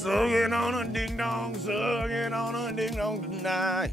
Sucking on a ding dong, sucking on a ding dong tonight.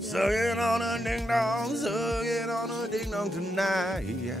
Sucking on a ding dong, sucking on a ding dong tonight.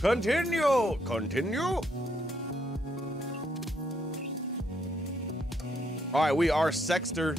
Continue, continue. All right, we are Sexter.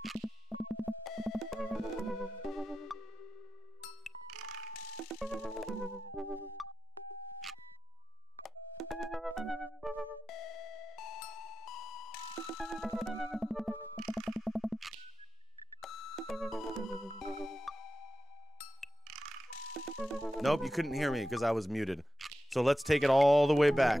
Nope, you couldn't hear me because I was muted. So let's take it all the way back.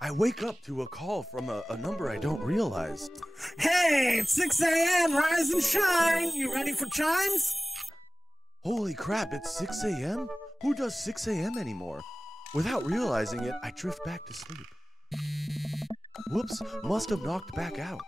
I wake up to a call from a, a number I don't realize. Hey, it's 6 a.m. Rise and shine. You ready for chimes? Holy crap, it's 6 a.m.? Who does 6 a.m. anymore? Without realizing it, I drift back to sleep. Whoops, must have knocked back out.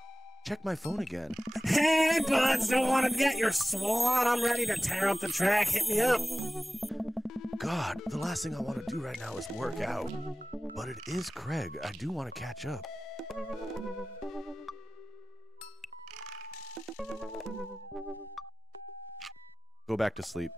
Check my phone again. Hey, buds, don't want to get your swan. I'm ready to tear up the track. Hit me up. God, the last thing I want to do right now is work out. But it is Craig. I do want to catch up. Go back to sleep.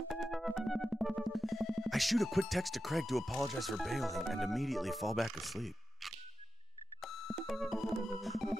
I shoot a quick text to Craig to apologize for bailing and immediately fall back asleep.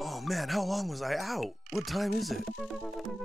Oh man, how long was I out? What time is it?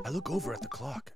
I look over at the clock.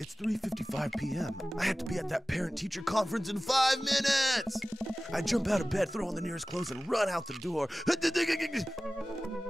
It's 3:55 p.m. I have to be at that parent-teacher conference in 5 minutes. I jump out of bed, throw on the nearest clothes and run out the door.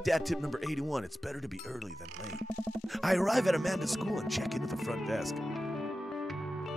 Dad tip number 81, it's better to be early than late. I arrive at Amanda's school and check in at the front desk.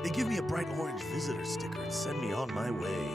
They give me a bright orange visitor sticker and send me on my way.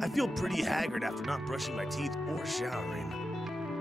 I feel pretty haggard after not brushing my teeth or showering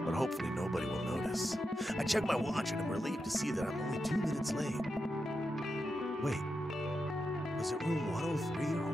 but hopefully nobody will notice. I check my watch and I'm relieved to see that I'm only two minutes late. Wait, was it room 103 or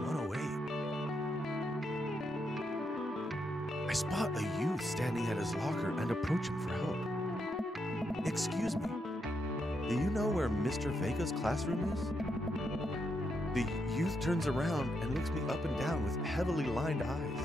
108? I spot a youth standing at his locker and approach him for help. Excuse me, do you know where Mr. Vega's classroom is? The youth turns around and looks me up and down with heavily lined eyes.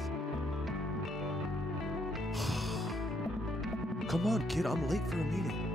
Come on, kid, I'm late for a meeting.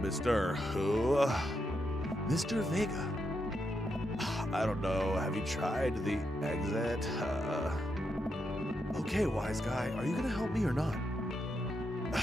Mr. Who? Mr. Vega. I don't know. Have you tried the exit? Uh, okay, wise guy. Are you gonna help me or not?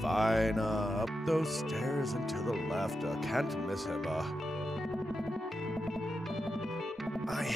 Fine. Uh, up those stairs and to the left. Uh, can't miss him. Uh.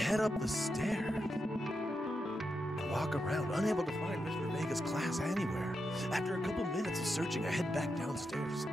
Head up the stairs and walk around, unable to find Mr. Vega's class anywhere. After a couple minutes of searching, I head back downstairs.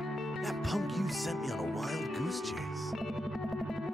That punk you sent me on a wild goose chase.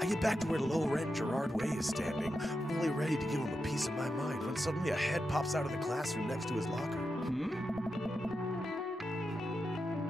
I get back to where low rent Gerard Way is standing, fully ready to give him a piece of my mind, when suddenly a head pops out of the classroom next to his locker. Hmm?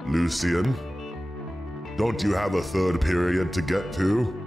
Lucien, don't you have a third period to get to?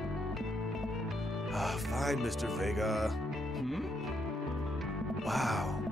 Fine, Mr. Vega. Hmm? Wow.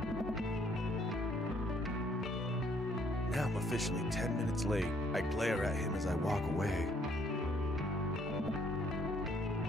Now I'm officially 10 minutes late. I glare at him as I walk away.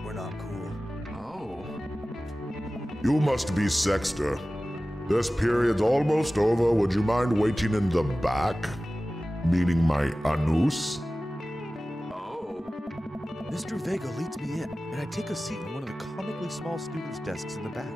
We're not cool. Oh. You must be Sexter. This period's almost over. Would you mind waiting in the back? Meaning my anus? Oh. Mr. Vega leads me in, and I take a seat in one of the small students' desks in the back.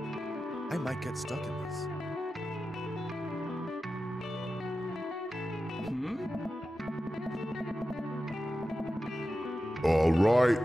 I might get stuck in this. All right.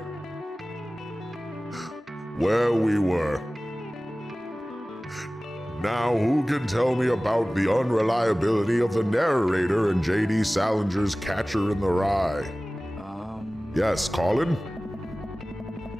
Where we were. Now, who can tell me about the unreliability of the narrator in J.D. Salinger's Catcher in the Rye? Um. Yes, Colin?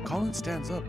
Colin stands up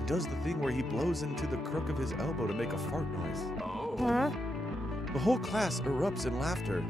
and does the thing where he blows into the crook of his elbow to make a fart noise. Oh. The whole class erupts in laughter.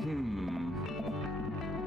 Hmm.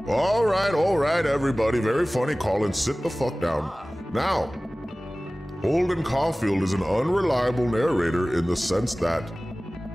All right, all right, everybody. Very funny, Colin. Sit the fuck down. Now, Holden Caulfield is an unreliable narrator in the sense that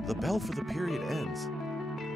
The bell for the period ends.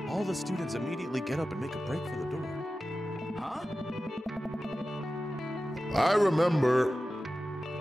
All the students immediately get up and make a break for the door. I remember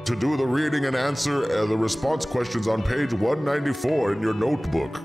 to do the reading and answer uh, the response questions on page 194 in your notebook.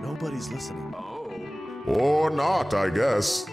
Nobody's listening. Oh. Or not, I guess.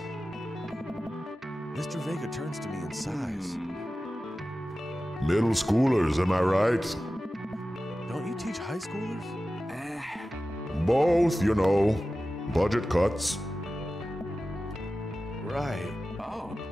Mr. Vega turns to me and sighs. Hmm. Middle schoolers, am I right? Don't you teach high schoolers? Eh. Both, you know. Budget cuts. Right.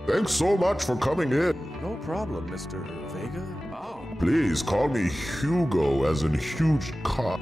Thanks so much for coming in. No problem, Mr. Vega. Oh. Please call me Hugo, as in huge cock.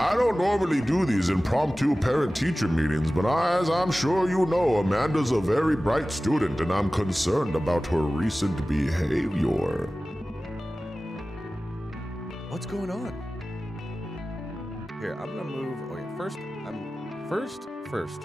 I don't normally do these impromptu parent teacher meetings, but as I'm sure you know, Amanda's a very bright student and I'm concerned about her recent behavior. What's going on? Here, I'm gonna move. Okay, first, I'm first, first.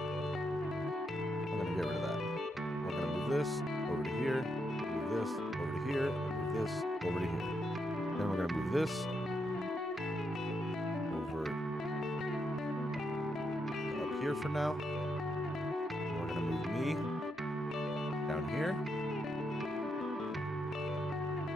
This over to here, move this over to here, move this over to here. Then we're gonna move this over up here for now. We're gonna move me down here.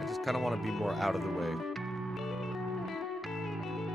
I just kind of want to be more out of the way.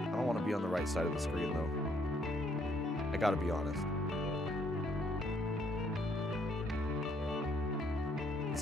I don't want to be on the right side of the screen though. I gotta be honest.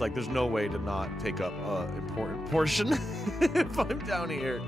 Like there's no way to not take up a important portion if I'm down here.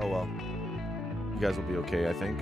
Oh well. You guys will be okay, I think.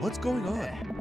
What's going on?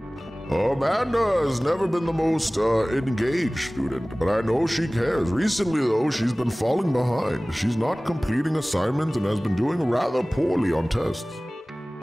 Amanda has never been the most uh, engaged student, but I know she cares. Recently, though, she's been falling behind. She's not completing assignments and has been doing rather poorly on tests.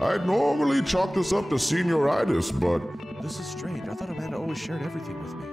I'd normally chalk this up to senioritis, but This is strange. I thought Amanda always shared everything with me.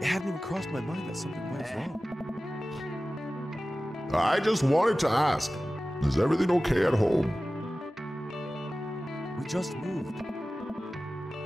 It hadn't even crossed my mind that something was wrong. I just wanted to ask is everything okay at home? We just moved.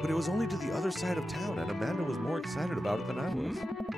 But it was only to the other side of town, and Amanda was more excited about it than I was. Hmm?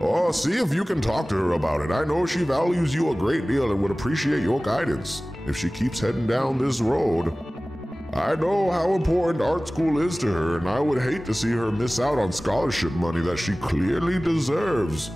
Oh, see if you can talk to her about it. I know she values you a great deal and would appreciate your guidance if she keeps heading down this road. I know how important art school is to her, and I would hate to see her miss out on scholarship money that she clearly deserves.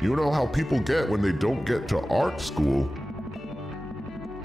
You know how people get when they don't get to art school.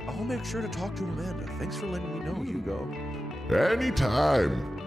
I'll make sure to talk to Amanda. Thanks for letting me know, Hugo. Anytime.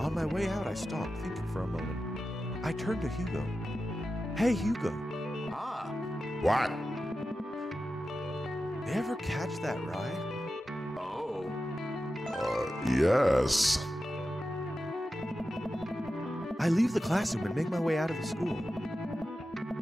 On my way out, I stopped, thinking for a moment. I turned to Hugo. Hey, Hugo, Ah. What? you ever catch that rye? Oh. Uh, yes. I leave the classroom and make my way out of the school.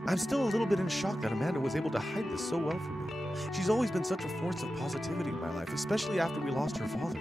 I'm still a little bit in shock that Amanda was able to hide this so well from me. She's always been such a force of positivity in my life, especially after we lost her father.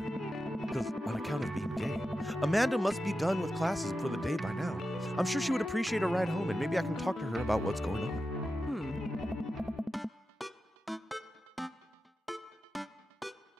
Because on account of being gay. Amanda must be done with classes for the day by now. I'm sure she would appreciate a ride home, and maybe I can talk to her about what's going on.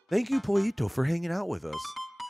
Thank you, Poito, for hanging out with us.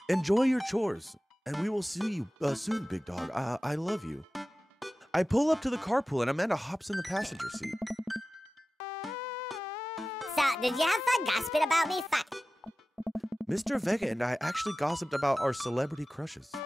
Enjoy your chores, and we will see you uh, soon, big dog. I, I love you. I pull up to the carpool, and Amanda hops in the passenger seat. So, did you have fun gossiping about me? Fuck. Mr. Vega and I actually gossiped about our celebrity crushes.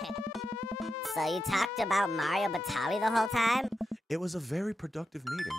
So you talked about Mario Batali the whole time? It was a very productive meeting.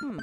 Hmm.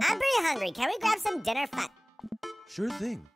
I'm pretty hungry. Can we grab some dinner? Fuck. Sure thing.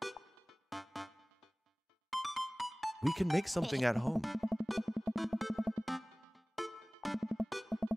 We can make something at home.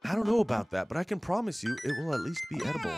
I don't know about that, but I can promise you it will at least be edible.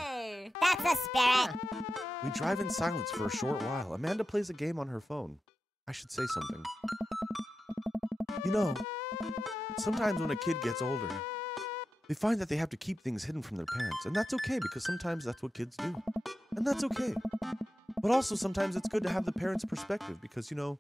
That's the spirit. We drive in silence for a short while. Amanda plays a game on her phone. I should say something. You know, sometimes when a kid gets older, they find that they have to keep things hidden from their parents. And that's okay because sometimes that's what kids do. And that's okay. But also sometimes it's good to have the parents' perspective because, you know,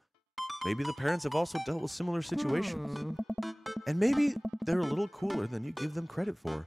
maybe the parents have also dealt with similar situations. Hmm. And maybe they're a little cooler than you give them credit for.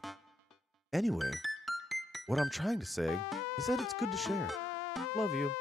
Anyway, what I'm trying to say is that it's good to share. Love you.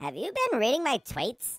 Have you been reading my tweets?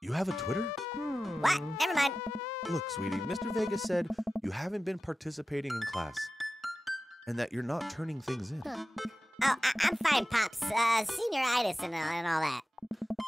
You have a Twitter? What? Never mind. Look, sweetie, Mr. Vegas said you haven't been participating in class and that you're not turning things in. Oh, I- I'm fine, Pops. Uh, senioritis and, uh, and all that.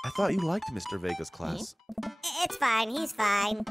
I thought you liked Mr. Vegas' class. I- It's fine. He's fine.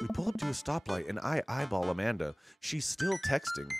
We pull up to a stoplight and I eyeball Amanda. She's still texting.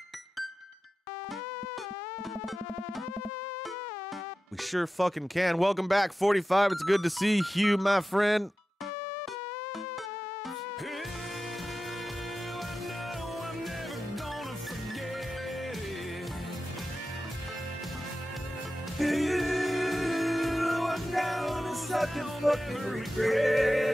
Sure fucking can. Welcome back, 45. It's good to see you, my friend.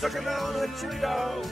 Sucking a chili dog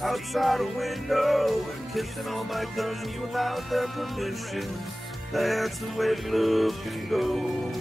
outside a window and kissing all my cousins without their permission. That's the way love can go.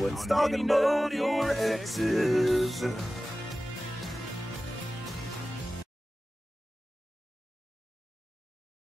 When stalking both your exes.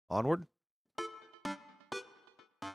Onward.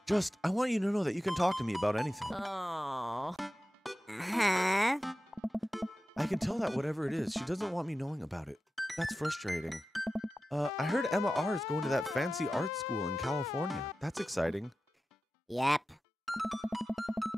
Just, I want you to know that you can talk to me about anything. Aww. Huh? I can tell that whatever it is, she doesn't want me knowing about it. That's frustrating. Uh, I heard Emma R is going to that fancy art school in California. That's exciting. Yep.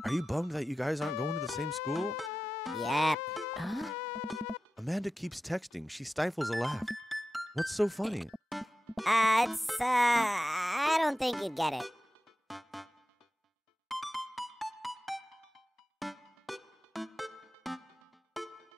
Are you bummed that you guys aren't going to the same school? Yep. Amanda keeps texting. She stifles a laugh. What's so funny? Uh, it's, uh, I don't think you'd get it.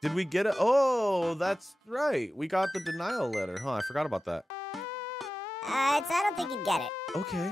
Did we get it? Oh, that's right. We got the denial letter, huh? I forgot about that. Uh, it's, I don't think you'd get it. Okay.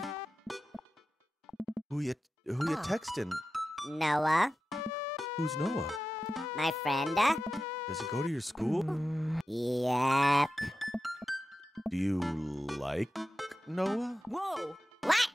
Who you who you texting? Noah, Who's Noah? my friend. uh, Does he go to your school? Yep. Do you like Noah? Whoa! What?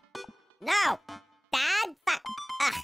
No! Dad? Fuck! Ugh.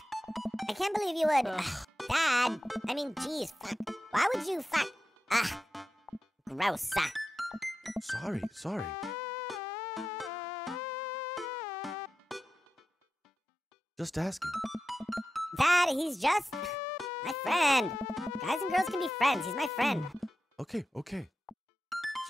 I can't believe you would. Ugh. Dad! I mean, jeez, fuck. Why would you fuck? Ah, Gross. uh. Sorry, sorry. Just asking. Dad, he's just my friend. Guys and girls can be friends. He's my friend. Okay, okay.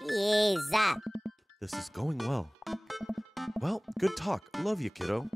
Jeez. uh. This is going well. Well, good talk. Love you, kiddo.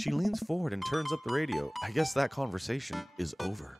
She leans forward and turns up the radio. I guess that conversation is over.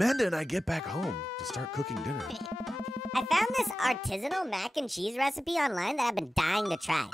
Amanda and I get back home to start cooking dinner. I found this artisanal mac and cheese recipe online that I've been dying to try.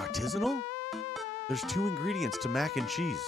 Artisanal? There's two ingredients to mac and cheese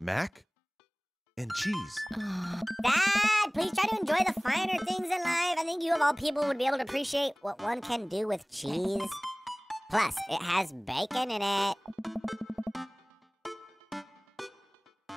mac and cheese. Dad, please try to enjoy the finer things in life. I think you of all people would be able to appreciate what one can do with cheese. Plus, it has bacon in it.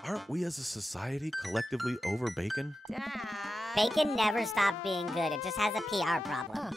Aren't we as a society collectively over bacon? Dad. Bacon never stopped being good. It just has a PR problem.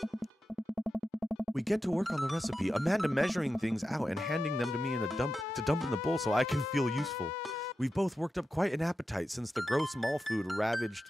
We get to work on the recipe, Amanda measuring things out and handing them to me in a dump to dump in the bowl so I can feel useful. We've both worked up quite an appetite since the gross mall food ravaged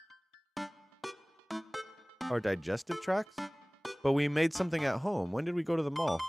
our digestive tracts. But we made something at home. When did we go to the mall?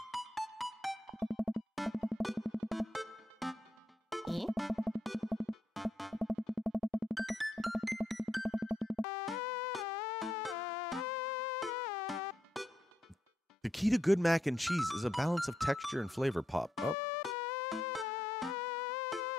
Key to good mac and cheese is a balance of texture and flavor pop. Oh.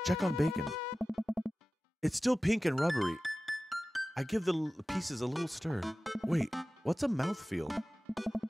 Check on bacon. It's still pink and rubbery. I give the l- pieces a little stir. Wait, what's a mouthfeel?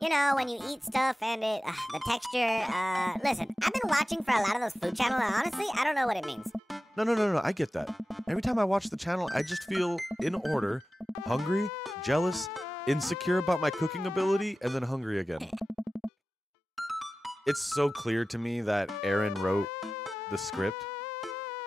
You know, when you eat stuff and it, uh, the texture, uh, listen, I've been watching for a lot of those food channels, and honestly, I don't know what it means. No, no, no, no, I get that. Every time I watch the channel, I just feel in order, hungry, jealous, insecure about my cooking ability, and then hungry again. It's so clear to me that Aaron wrote the script.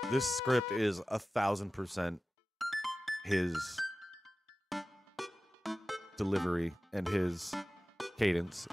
This script is a thousand percent his delivery and his cadence.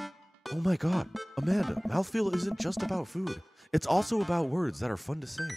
Oh my god, Amanda, mouthfeel isn't just about food. It's also about words that are fun to say.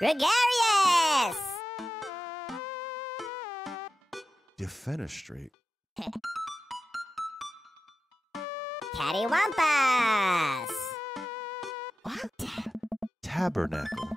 Gregarious! Defenestrate. Cattywampus! What? Tabernacle.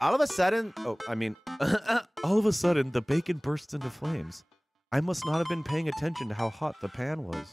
All of a sudden, oh, I mean, all of a sudden, the bacon bursts into flames. I must not have been paying attention to how hot the pan was.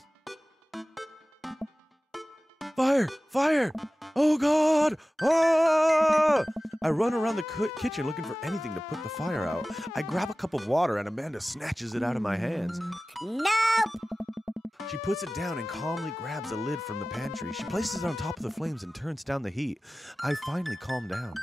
Fire! Fire! Oh God! Ah! I run around the kitchen looking for anything to put the fire out. I grab a cup of water and Amanda snatches it out of my hands. Nope! She puts it down and calmly grabs a lid from the pantry. She places it on top of the flames and turns down the heat. I finally calm down.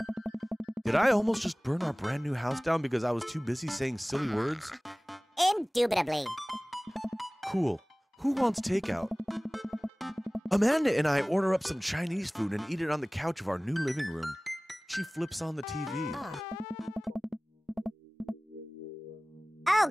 Did I almost just burn our brand new house down because I was too busy saying silly words? Indubitably. Cool. Who wants takeout? Amanda and I order up some Chinese food and eat it on the couch of our new living room. She flips on the TV. Ah.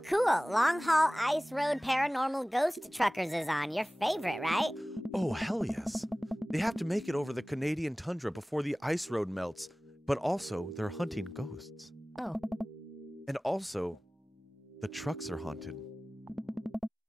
Cool. Long Haul Ice Road Paranormal Ghost Truckers is on. Your favorite, right? Oh, hell yes. They have to make it over the Canadian tundra before the ice road melts, but also they're hunting ghosts. Oh. And also, the trucks are haunted.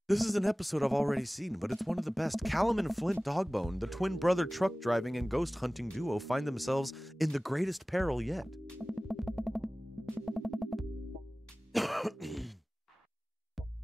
This is an episode I've already seen, but it's one of the best. Callum and Flint Dogbone, the twin brother truck driving and ghost hunting duo, find themselves in the greatest peril yet.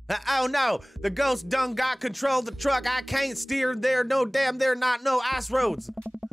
Uh, oh no! The ghost done got control of the truck. I can't steer there. No damn, there not no ice roads.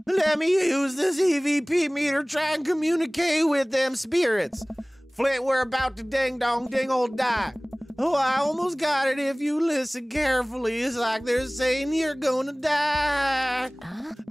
Let me use this EVP meter, try and communicate with them spirits. Flint, we're about to ding dong ding old die. Oh, I almost got it if you listen carefully. It's like they're saying you're gonna die.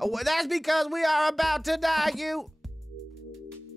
Oh, well, that's because we are about to die, you.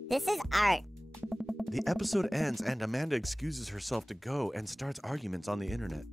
This is art. The episode ends and Amanda excuses herself to go and starts arguments on the internet.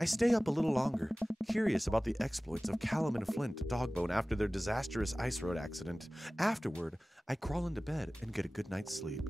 I stay up a little longer, curious about the exploits of Callum and Flint Dogbone after their disastrous ice road accident. Afterward, I crawl into bed and get a good night's sleep.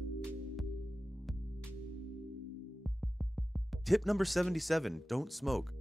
Tip number 77 don't smoke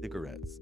cigarettes.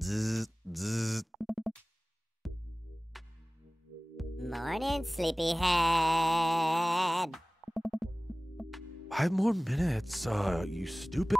Zzz, zzz. Morning, sleepyhead. Five more minutes, uh, you stupid.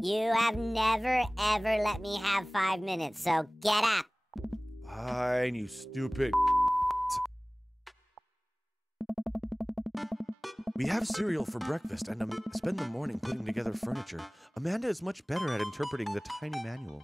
You have never, ever let me have five minutes, so get up. Fine, you stupid. We have cereal for breakfast and um, spend the morning putting together furniture. Amanda is much better at interpreting the tiny manuals.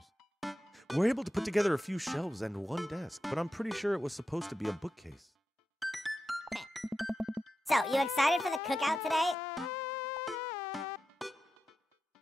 We're able to put together a few shelves and one desk, but I'm pretty sure it was supposed to be a bookcase. So, you excited for the cookout today?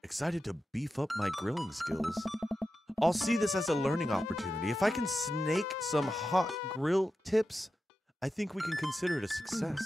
Excited to beef up my grilling skills. I'll see this as a learning opportunity. If I can snake some hot grill tips, I think we can consider it a success.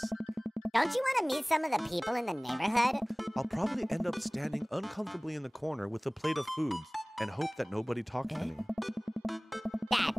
Don't you want to meet some of the people in the neighborhood? I'll probably end up standing uncomfortably in the corner with a plate of foods and hope that nobody talks to me. Dad,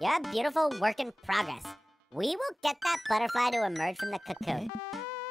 you're a beautiful work in progress. We will get that butterfly to emerge from the cocoon.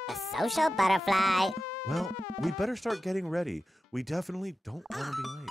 The social butterfly. Well, we better start getting ready. We definitely don't want to be late.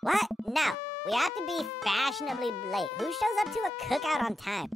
What? No. We have to be fashionably late. Who shows up to a cookout on time?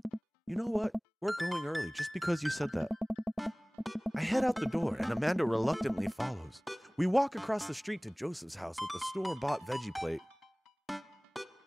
You know what? We're going early just because you said that. I head out the door and Amanda reluctantly follows. We walk across the street to Joseph's house with the store bought veggie plate.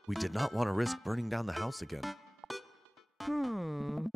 We did not want to risk burning down the house again. Hmm.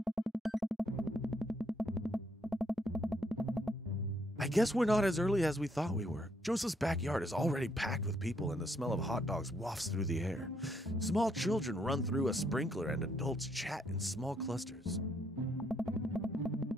I guess we're not as early as we thought we were. Joseph's backyard is already packed with people, and the smell of hot dogs wafts through the air. Small children run through a sprinkler, and adults chat in small clusters.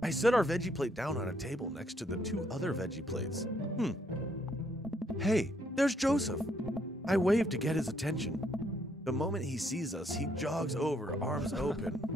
I set our veggie plate down on a table next to the two other veggie plates. Hmm. Hey, there's Joseph! I wave to get his attention. The moment he sees us, he jogs over, arms open.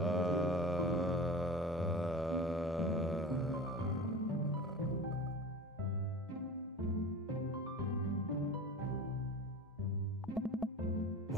Uh.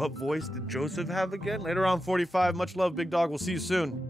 what voice did Joseph have again? Later on 45. Much love, big dog. We'll see you soon.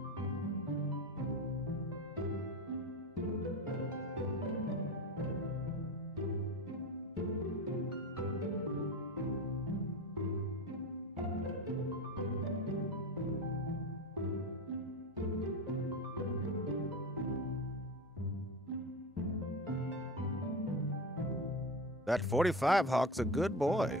That 45 Hawk's a good boy.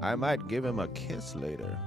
I might give him a kiss later.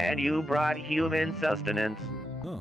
And you brought human sustenance. Huh.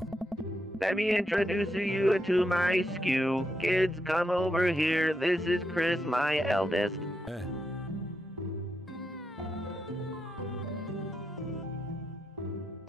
Let me introduce you to my skew. Kids, come over here. This is Chris, my eldest. Eh.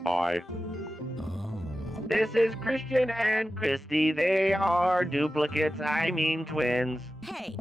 Hi. This is Christian and Christy. They are duplicates, I mean twins. Hey,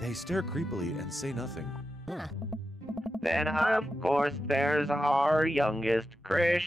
They stare creepily and say nothing. huh. Then, of course, there's our youngest, Krish.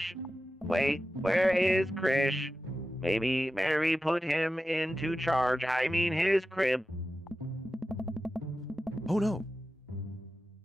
Wait, where is Krish? Maybe Mary put him into charge. I mean, his crib. Oh no.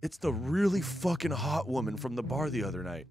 It's the really fucking hot woman from the bar the other night.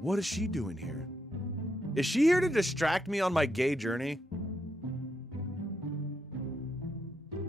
What is she doing here? Is she here to distract me on my gay journey?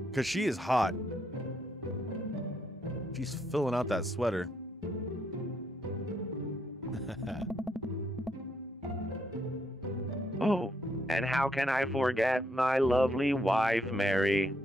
Because she is hot. She's filling out that sweater. Oh, and how can I forget my lovely wife, Mary?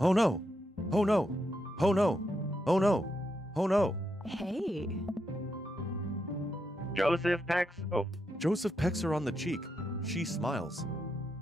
oh no. Oh no. Oh no. Oh no. Oh no. Hey. Joseph Pax. Oh, Joseph pecks her on the cheek. She smiles.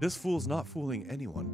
This fool's not fooling anyone.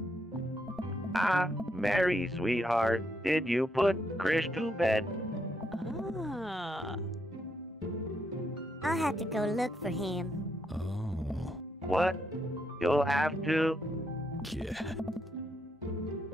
ah, Mary, sweetheart. Did you put Krish to bed? Ah. I'll have to go look for him. Oh. What? You'll have to. Yeah.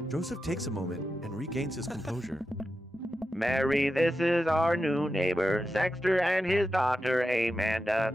Joseph takes a moment and regains his composure. Mary, this is our new neighbor, Sexter, and his daughter, Amanda.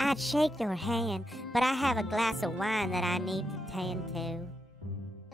I'd shake your hand, but I have a glass of wine that I need to tend to.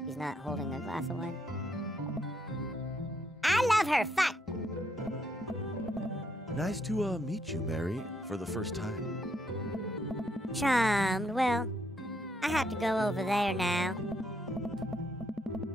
He's not holding a glass of wine. I love her. Fuck. nice to uh, meet you, Mary, for the first time. Charmed. Well, I have to go over there now.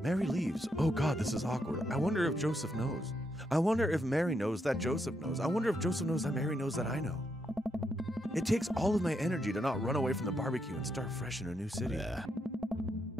Mary leaves. Oh god, this is awkward. I wonder if Joseph knows. I wonder if Mary knows that Joseph knows. I wonder if Joseph knows that Mary knows that I know. It takes all of my energy to not run away from the barbecue and start fresh in a new city. Yeah.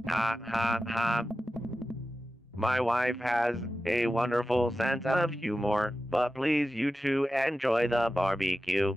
Ha ha ha. My wife has a wonderful sense of humor, but please, you two enjoy the barbecue.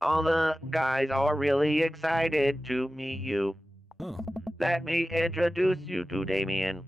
All the guys are really excited to meet you. Huh. Let me introduce you to Damien.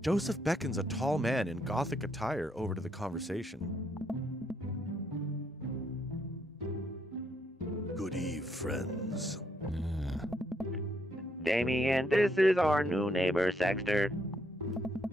Joseph beckons a tall man in gothic attire over to the conversation. Friends. Damien, this is our new neighbor, Sexter.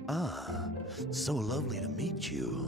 Ah, so lovely to meet you.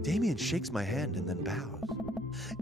Damien shakes my hand and then bows.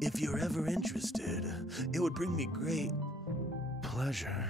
If you're ever interested, it would bring me great pleasure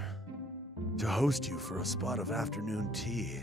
to host you for a spot of afternoon tea.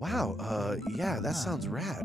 Wow, uh, yeah, that sounds rad.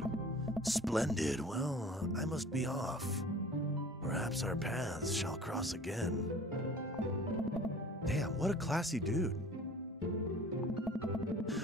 Splendid. Well, I must be off. Perhaps our paths shall cross again. Damn, what a classy dude.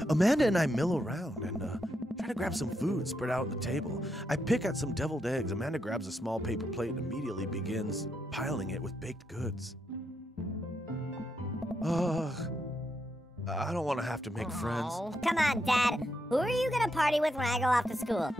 Amanda and I mill around and uh, try to grab some food spread out on the table. I pick at some deviled eggs. Amanda grabs a small paper plate and immediately begins piling it with baked goods. Ugh. I don't want to have to make friends, Come on, Dad. Who are you gonna party with when I go off to school?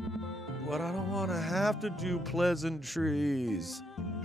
but I don't want to have to do pleasantries.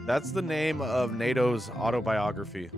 That's the name of NATO's autobiography.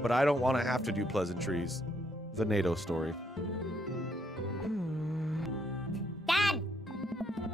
But I don't want to have to do pleasantries. The NATO story. Dad,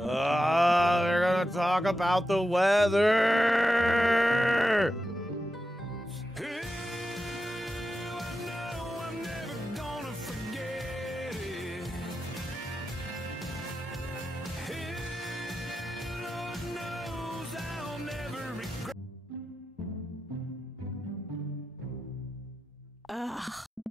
Ah, they're gonna talk about the weather.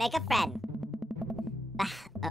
Make a friend. Uh,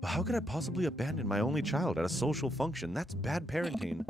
But how could I possibly abandon my only child at a social function? That's bad parenting.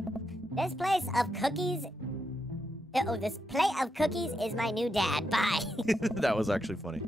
this place of cookies. Oh, this plate of cookies is my new dad. Bye. that was actually funny.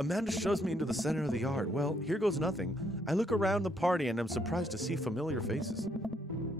Amanda shows me into the center of the yard. Well, here goes nothing. I look around the party and I'm surprised to see familiar faces.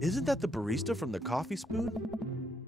Isn't that the barista from the coffee spoon?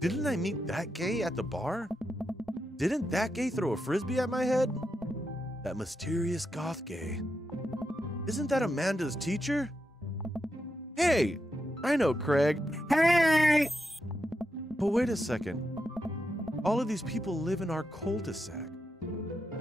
Didn't I meet that gay at the bar? Didn't that gay throw a frisbee at my head? That mysterious goth gay. Isn't that Amanda's teacher? Hey, I know Craig. Hey! But wait a second. All of these people live in our cul-de-sac.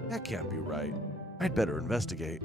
That can't be right. I'd better investigate.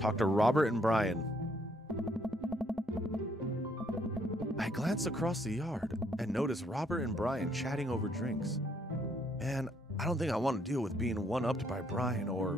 Talk to Robert and Brian. I glance across the yard and notice Robert and Brian chatting over drinks. Man, I don't think I want to deal with being one upped by Brian or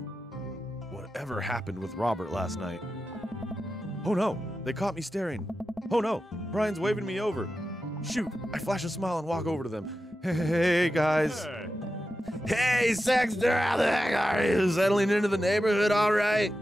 whatever happened with Robert last night. Oh no, they caught me staring. Oh no, Brian's waving me over. Shoot, I flash a smile and walk over to them. Hey guys. Hey, Sexter, how the heck are you? Settling into the neighborhood all right?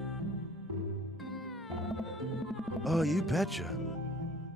Oh, you betcha.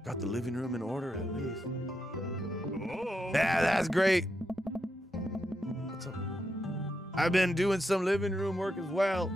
Got the living room in order at least. Yeah, that's great. I've been doing some living room work as well.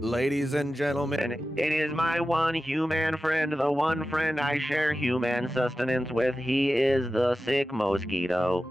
Ladies and gentlemen, it is my one human friend, the one friend I share human sustenance with. He is the sick mosquito.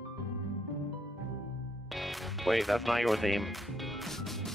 Wait, that's not your theme.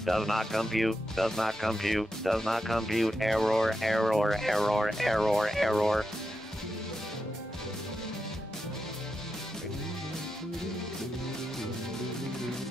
Does not compute, does not compute, does not compute. Error, error, error, error, error.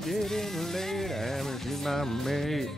Getting late, I'm my mate.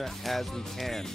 As we can.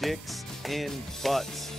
Dicks in butts.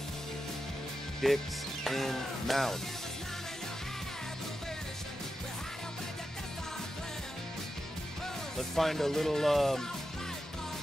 Dicks in mouths. Let's find a little um,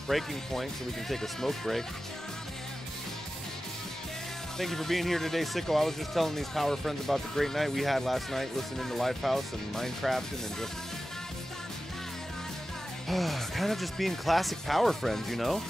breaking point so we can take a smoke break. Thank you for being here today, Sicko. I was just telling these power friends about the great night we had last night, listening to Lifehouse and Minecrafting and just kind of just being classic power friends, you know?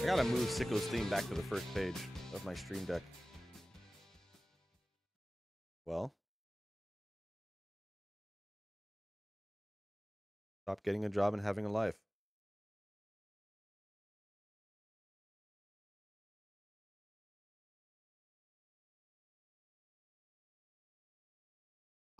I gotta move Sicko's theme back to the first page of my stream deck. Well, stop getting a job and having a life.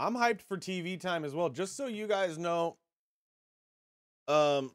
I'm hyped for TV time as well. Just so you guys know, um,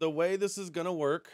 the way this is gonna work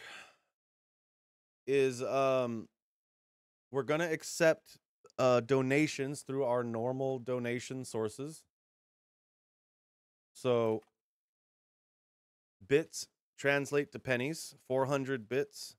is um, we're gonna accept uh donations through our normal donation sources. So bits translate to pennies. 400 bits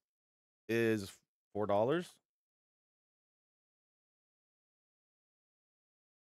is four dollars.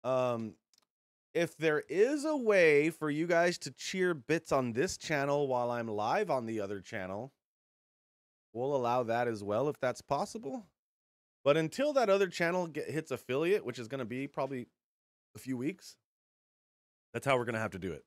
Um, if there is a way for you guys to cheer bits on this channel while I'm live on the other channel, we'll allow that as well if that's possible. But until that other channel get, hits affiliate, which is going to be probably a few weeks, that's how we're going to have to do it.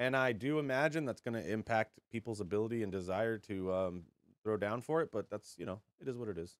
And I do imagine that's going to impact people's ability and desire to um, throw down for it. But that's, you know, it is what it is.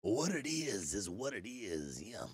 What it is is what it is. Yum.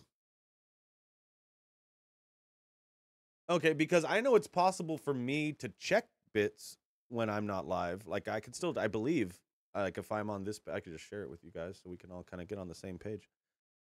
Okay, because I know it's possible for me to check bits when I'm not live. Like I could still, I believe, like if I'm on this, I could just share it with you guys so we can all kind of get on the same page.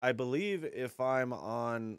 I believe if I'm on,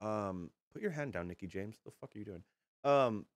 um, put your hand down, Nicky James. The fuck are you doing? Um,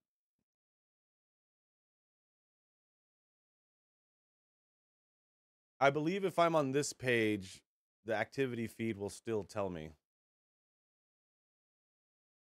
I believe if I'm on this page, the activity feed will still tell me.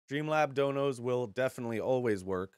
Streamlab donos will definitely always work,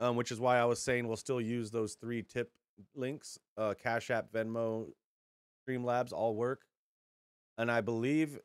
um, which is why I was saying we'll still use those three tip links: uh, Cash App, Venmo, Streamlabs all work, and I believe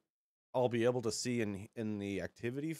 I'll be able to see in in the activity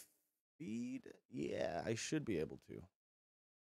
feed. Yeah, I should be able to.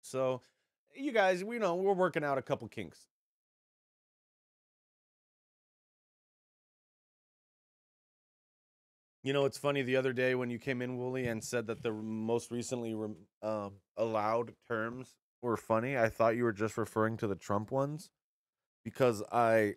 So, you guys, we know we're working out a couple kinks. You know, it's funny. The other day when you came in, Wooly, and said that the most recently um, allowed terms were funny, I thought you were just referring to the Trump ones, because I,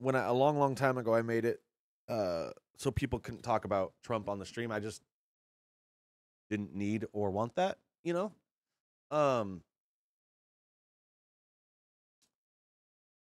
when I, a long, long time ago, I made it uh, so people couldn't talk about Trump on the stream. I just didn't need or want that, you know. Um,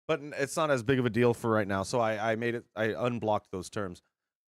but it's not as big of a deal for right now. So I, I made it. I unblocked those terms.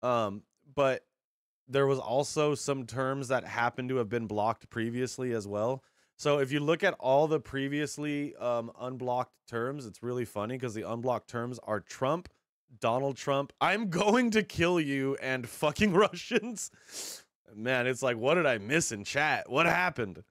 Um, but there was also some terms that happened to have been blocked previously as well. So if you look at all the previously um, unblocked terms, it's really funny because the unblocked terms are Trump, Donald Trump, I'm going to kill you, and fucking Russians. Man, it's like, what did I miss in chat? What happened?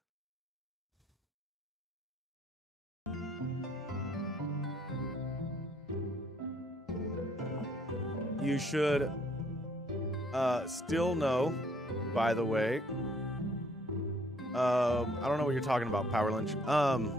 You should uh, still no, by the way. Um, I don't know what you're talking about, Power Lynch. Um,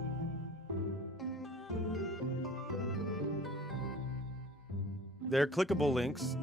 they're clickable links.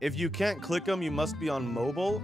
If you can't click them, you must be on mobile.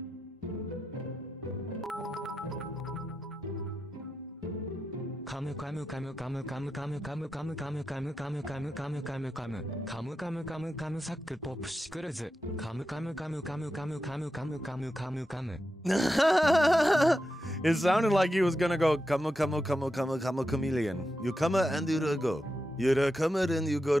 カムカムカムカムカムカムカムカムカムカムカムカムカムカムカムカムカムカムカムサックポップシクルズカムカムカムカムカムカムカムカムカムカム it sounded like he was gonna go come come come come come chameleon. You come and you go. You come and you go.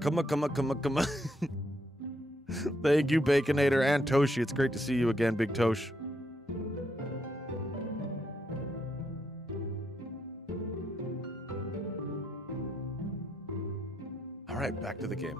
Come come come come. Thank you, Baconator and Toshi. It's great to see you again, Big Tosh. Right, back to the game.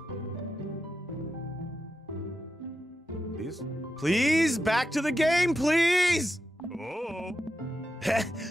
Please? Please, back to the game, please! Oh.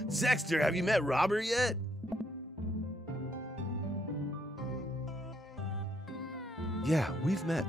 Sexter, have you met Robert yet? Yeah, we've met.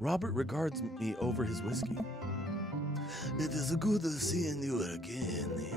Robert regards me over his whiskey. It is good seeing you again.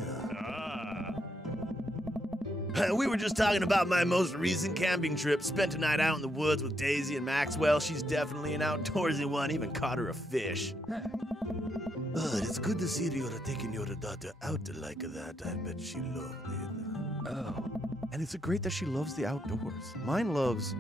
Yeah. We were just talking about my most recent camping trip. Spent a night out in the woods with Daisy and Maxwell. She's definitely an outdoorsy one. Even caught her a fish. But it's good to see you're taking your daughter out like that. I bet she loved it. Oh. And it's great that she loves the outdoors. Mine loves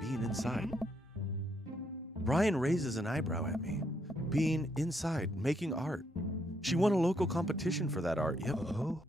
being inside. Brian raises an eyebrow at me. Being inside, making art. She won a local competition for that art. Yep. Oh.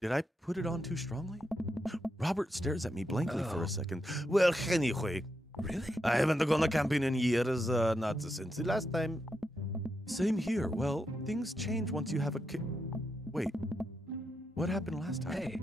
Did I put it on too strongly? Robert stares at me blankly for a second. Well, anyway. Really? I haven't gone camping in years, uh, not since the last time. Same here. Well, things change once you have a ki- Wait. What happened last time? Hey.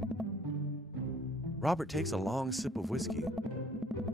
Robert takes a long sip of whiskey.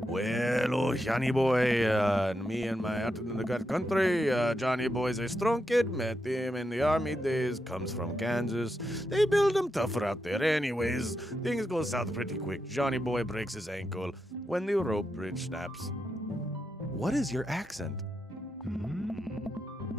Well, oh, Johnny boy, uh, me and my out in the gut country. Uh, Johnny boy's a strong kid. Met him in the army days. Comes from Kansas. They build him tougher out there. Anyways, things go south pretty quick. Johnny boy breaks his ankle when the rope bridge snaps. What is your accent?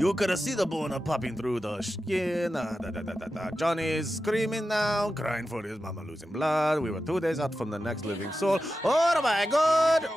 You could see the bone popping through the skin. Uh, da, da, da. Johnny's screaming now, crying for his mama losing blood. We were two days out from the next living soul. Oh my god!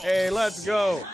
Hey, let's go.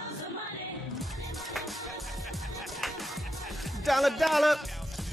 Dollar, dollar,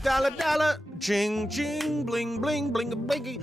dollar, dollar. Ching, ching, bling, bling, bling, blinky.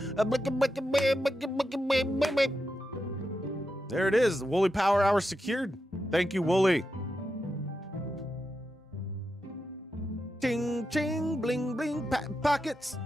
There it is. Wooly Power Hour secured. Thank you, Wooly. Ching, ching, bling, bling, pa- pockets.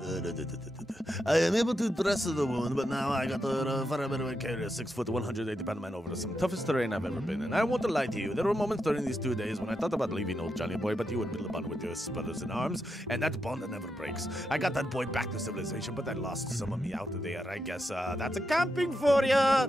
I am able to dress the wound, but now I got to uh, find carry a six foot, 180 pound man over some toughest terrain I've ever been in. I won't lie to you, there were moments during these two days when I thought about leaving old Johnny Boy, but you would build a bond with your brothers in arms, and that bond that never breaks. I got that boy back to civilization, but I lost some of me out there. I guess uh, that's a camping for ya.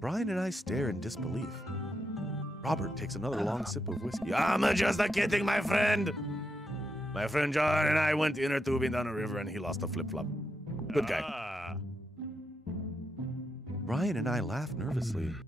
Brian and I stare in disbelief. Robert takes another long ah. sip of whiskey. I'm just a kidding, my friend. My friend John and I went inner tubing down a river and he lost a flip flop. Good guy. Ah. Brian and I laugh nervously. Hmm.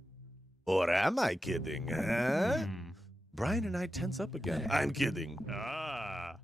Or am I kidding, huh? Hmm. Brian and I tense up again. I'm kidding. Ah.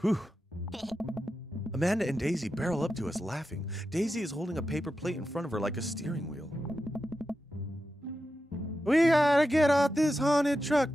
Whew. Amanda and Daisy barrel up to us laughing. Daisy is holding a paper plate in front of her like a steering wheel. We gotta get off this haunted truck.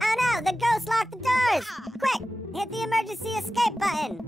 Oh no, the ghost locked the doors! Quick, hit the emergency escape button.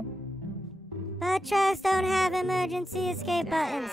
But trucks don't have emergency escape buttons.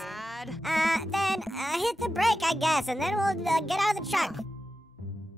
Uh, then uh, hit the brake, I guess, and then we'll uh, get out of the truck.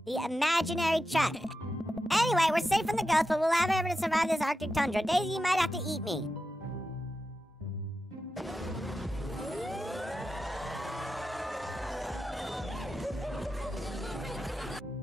The imaginary truck. Anyway, we're safe from the ghost, but we'll have ever to survive this Arctic tundra. Daisy, you might have to eat me.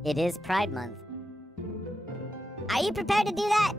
It is Pride Month. Are you prepared to do that?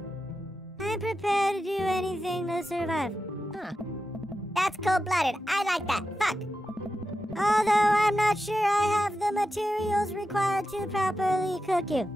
I'm prepared to do anything to survive. Huh. That's cold blooded. I like that. Fuck. Although I'm not sure I have the materials required to properly cook you.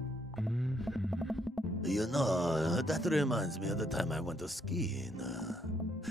You know, that reminds me of the time I went to skiing. Uh,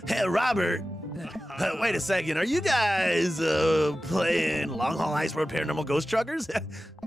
Hey, Robert! Wait a second, are you guys uh, playing Long Haul Ice Road Paranormal Ghost Truckers?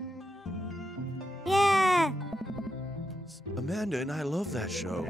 Amanda and I love that show.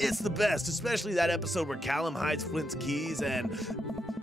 it's the best, especially that episode where Callum hides Flint's keys and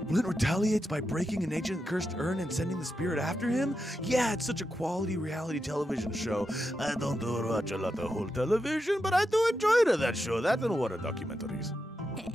Flint retaliates by breaking an ancient cursed urn and sending the spirit after him? Yeah, it's such a quality reality television show. I don't do watch a lot of whole television, but I do enjoy that show. That and water documentaries.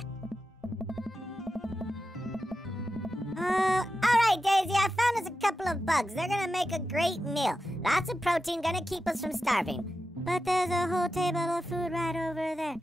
Uh, alright, Daisy, I found us a couple of bugs. They're gonna make a great meal. Lots of protein, gonna keep us from starving. But there's a whole table of food right over there.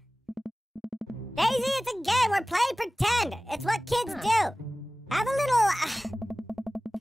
Daisy, it's a game. We're playing pretend. It's what kids do. Have a little. Uh,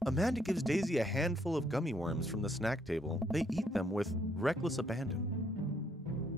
Amanda gives Daisy a handful of gummy worms from the snack table. They eat them with reckless abandon.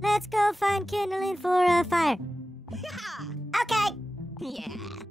let's go find kindling for a fire. okay. Yeah.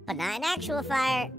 But not an actual fire.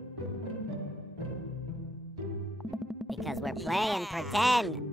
Because we're playing pretend.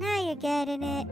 Now you're getting it.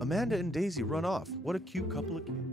Amanda and Daisy run off. What a cute couple of kids.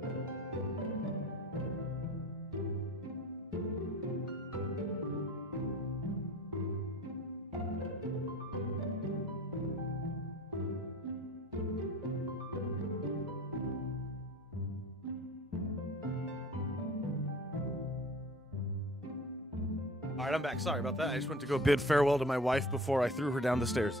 Right, I'm back. Sorry about that. I just went to go bid farewell to my wife before I threw her down the stairs.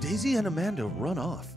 Daisy and Amanda run off.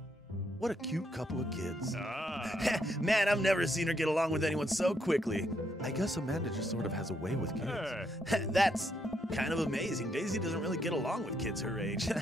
What a cute couple of kids. Ah. Man, I've never seen her get along with anyone so quickly. I guess Amanda just sort of has a way with kids. That's kind of amazing. Daisy doesn't really get along with kids her age.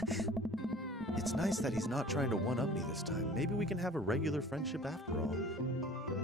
It's nice that he's not trying to one up me this time. Maybe we can have a regular friendship after all.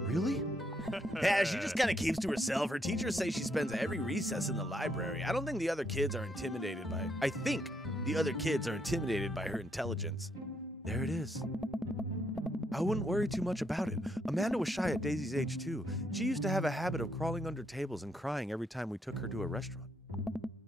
Really? yeah, she just kind of keeps to herself. Her teachers say she spends every recess in the library. I don't think the other kids are intimidated by I think the other kids are intimidated by her intelligence. There it is. I wouldn't worry too much about it. Amanda was shy at Daisy's age too. She used to have a habit of crawling under tables and crying every time we took her to a restaurant.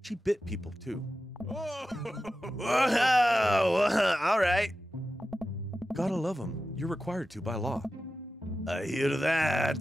She bit people too. Whoa! Oh! All right. Gotta love them. You're required to by law. I hear that.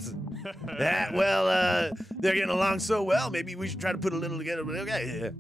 That well, uh, they're getting along so well. Maybe we should try to put a little together. Okay.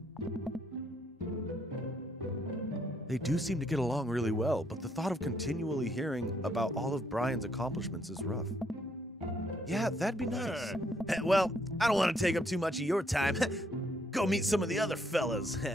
They do seem to get along really well, but the thought of continually hearing about all of Brian's accomplishments is rough. Yeah, that'd be nice. Well, I don't want to take up too much of your time. Go meet some of the other fellas.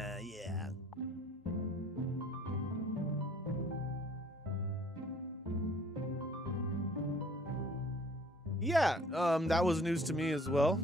Yeah, um, that was news to me as well.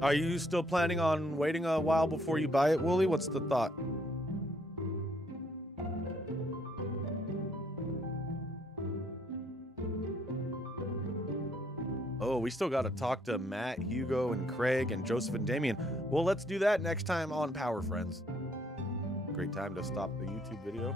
Are you still planning on waiting a while before you buy it, Wooly? What's the thought? Oh, we still got to talk to Mat, Hugo, and Craig, and Joseph and Damien. Well, let's do that next time on Power Friends. Great time to stop the YouTube video.